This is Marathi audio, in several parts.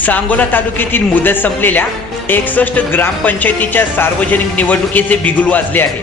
सांगोला तालुक्यातील मुदत संपलेल्या एकसष्ट ग्रामपंचायतीच्या सार्वजनिक निवडणुकीचे बिगुल वाजले आहे.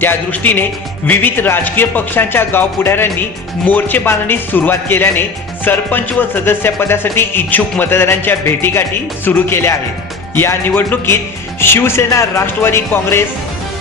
त्या दृष्टीने विविध राजकीय पक्षांच्या गाव पुढाऱ्यांनी मोर्चे बांधणीस सुरुवात केल्याने सरपंच व सदस्यपदासाठी इच्छुक मतदारांच्या भेटीगाठी सुरू केल्या आहेत. या निवडणुकीत Shivsena Rashtrawadi Congress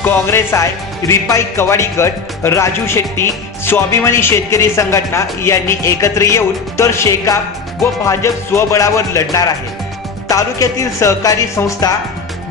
Congress I Ripai Kawadi गट राजू शेट्टी स्वाभिमानी शेतकरी संघटना यांनी एकत्र येऊन तर शेकाप व भाजप स्वबळावर लढणार आहे. तालुक्यातील सहकारी संस्था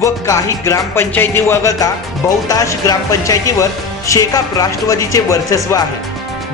व काही ग्रामपंचायती वगळता बहुतांश ग्रामपंचायतीवर शेकाप राष्ट्रवादीचे वर्चस्व आहे.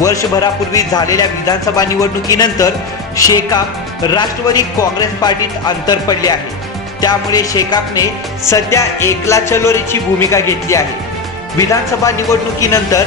वर्षभरापूर्वी झालेल्या विधानसभा निवडणुकीनंतर शेकाप राष्ट्रवादी काँग्रेस पार्टीत अंतर पडले आहे. त्यामुळे शेकापने सध्या एकला चलोरीची भूमिका घेतली आहे. विधानसभा निवडणुकीनंतर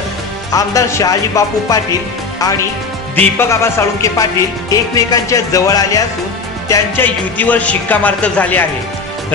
आमदार शहाजी बापू पाटील आणि दीपक आबा साळुंके पाटील एकमेकांच्या जवळ आले असून त्यांच्या युतीवर शिक्कामार्तब झाले आहे.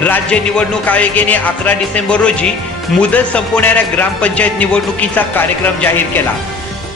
राज्य निवडणूक आयोगाने अकरा डिसेंबर रोजी मुदत संपवणाऱ्या ग्रामपंचायत निवडणुकीचा कार्यक्रम जाहीर केला.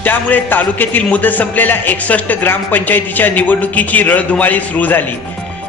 त्यामुळे तालुक्यातील मुदत संपलेल्या एकसष्ट ग्रामपंचायतीच्या निवडणुकीची रणधुमाळी सुरू झाली.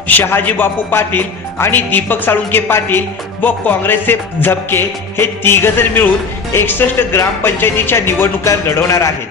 शहाजी बापू पाटील आणि दीपक साळुंके पाटील व काँग्रेसचे झपके हे तिघजण मिळून एकसष्ट ग्रामपंचायतीच्या निवडणुका लढवणार आहेत.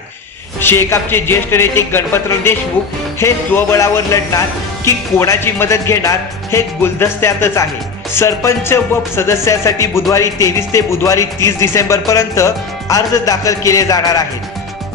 शेकापचे ज्येष्ठ नेते गणपतराव देशमुख हे स्वबळावर लढणार की कोणाची मदत घेणार हे गुलदस्त्यातच आहे. सरपंच व सदस्यासाठी बुधवारी तेवीस ते बुधवारी तीस डिसेंबर पर्यंत अर्ज दाखल केले जाणार आहेत.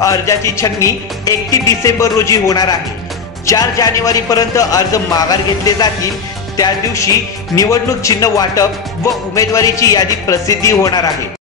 अर्जाची छाननी एकतीस डिसेंबर रोजी होणार आहे. चार जानेवारी पर्यंत अर्ज माघार घेतले जातील. त्या दिवशी निवडणूक चिन्ह वाटप व उमेदवारीची यादी प्रसिद्धी होणार आहे.